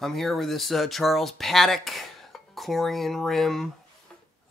I'm here with this uh, Charles Paddock Corian Rim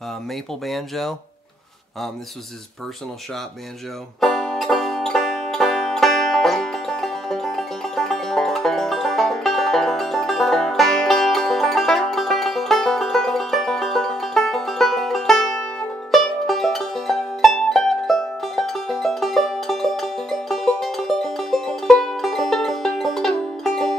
uh, maple banjo. Um, this was his personal shop banjo.